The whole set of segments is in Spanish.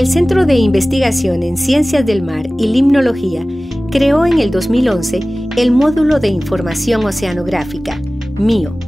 El Centro de Investigación en Ciencias del Mar y Limnología creó en el 2011 el Módulo de Información Oceanográfica, MIO,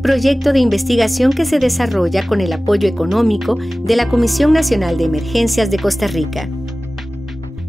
proyecto de investigación que se desarrolla con el apoyo económico de la Comisión Nacional de Emergencias de Costa Rica.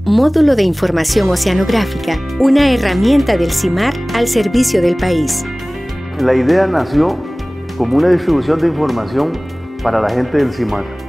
Módulo de Información Oceanográfica, una herramienta del CIMAR al servicio del país. La idea nació como una distribución de información para la gente del CIMAR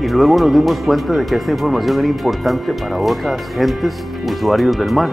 y luego nos dimos cuenta de que esta información era importante para otras gentes, usuarios del mar,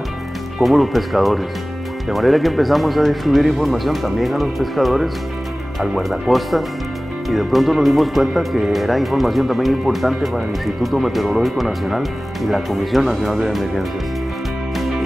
como los pescadores. De manera que empezamos a distribuir información también a los pescadores, al guardacostas, y de pronto nos dimos cuenta que era información también importante para el Instituto Meteorológico Nacional y la Comisión Nacional de Emergencias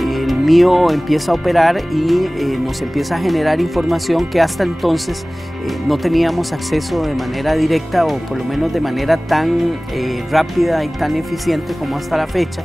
el mío empieza a operar y eh, nos empieza a generar información que hasta entonces eh, no teníamos acceso de manera directa o por lo menos de manera tan eh, rápida y tan eficiente como hasta la fecha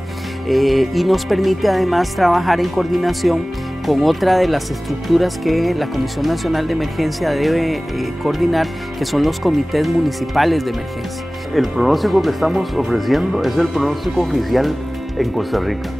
y nos permite además trabajar en coordinación con otra de las estructuras que la Comisión Nacional de Emergencia debe coordinar, que son los comités municipales de emergencia. El pronóstico que estamos ofreciendo es el pronóstico oficial en Costa Rica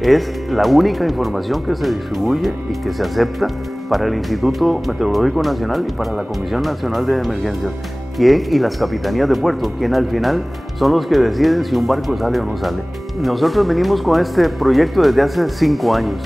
es la única información que se distribuye y que se acepta para el Instituto Meteorológico Nacional y para la Comisión Nacional de Emergencias y las capitanías de puerto, quien al final son los que deciden si un barco sale o no sale. Nosotros venimos con este proyecto desde hace cinco años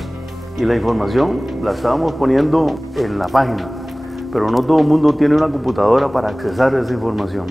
y la información la estábamos poniendo en la página, pero no todo el mundo tiene una computadora para accesar esa información.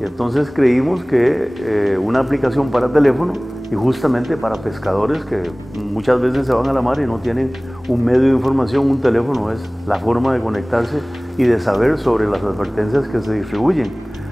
Y entonces creímos que eh, una aplicación para teléfono y justamente para pescadores que muchas veces se van a la mar y no tienen un medio de información, un teléfono es la forma de conectarse y de saber sobre las advertencias que se distribuyen.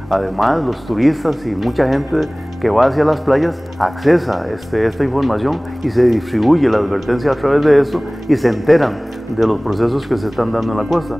Además, los turistas y mucha gente que va hacia las playas accesa este, esta información y se distribuye la advertencia a través de esto y se enteran de los procesos que se están dando en la costa.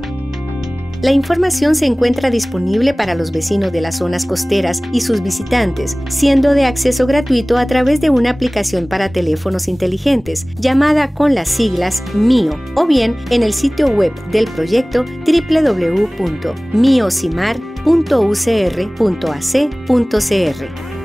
La información se encuentra disponible para los vecinos de las zonas costeras y sus visitantes, siendo de acceso gratuito a través de una aplicación para teléfonos inteligentes llamada con las siglas MIO o bien en el sitio web del proyecto www.miocimar.ucr.ac.cr.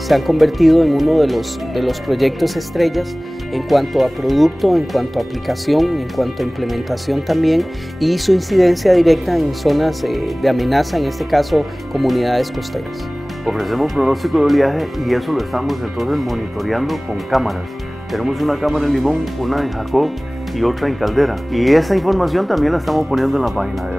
Se han convertido en uno de los, de los proyectos estrellas en cuanto a producto, en cuanto a aplicación, en cuanto a implementación también y su incidencia directa en zonas eh, de amenaza, en este caso comunidades costeras. Ofrecemos pronóstico de oleaje y eso lo estamos entonces monitoreando con cámaras. Tenemos una cámara en Limón, una en Jacob y otra en Caldera. Y esa información también la estamos poniendo en la página, de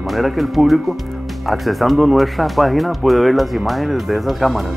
manera que el público, accesando nuestra página, puede ver las imágenes de esas cámaras.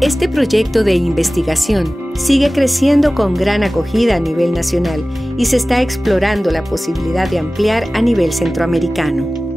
Este proyecto de investigación sigue creciendo con gran acogida a nivel nacional y se está explorando la posibilidad de ampliar a nivel centroamericano.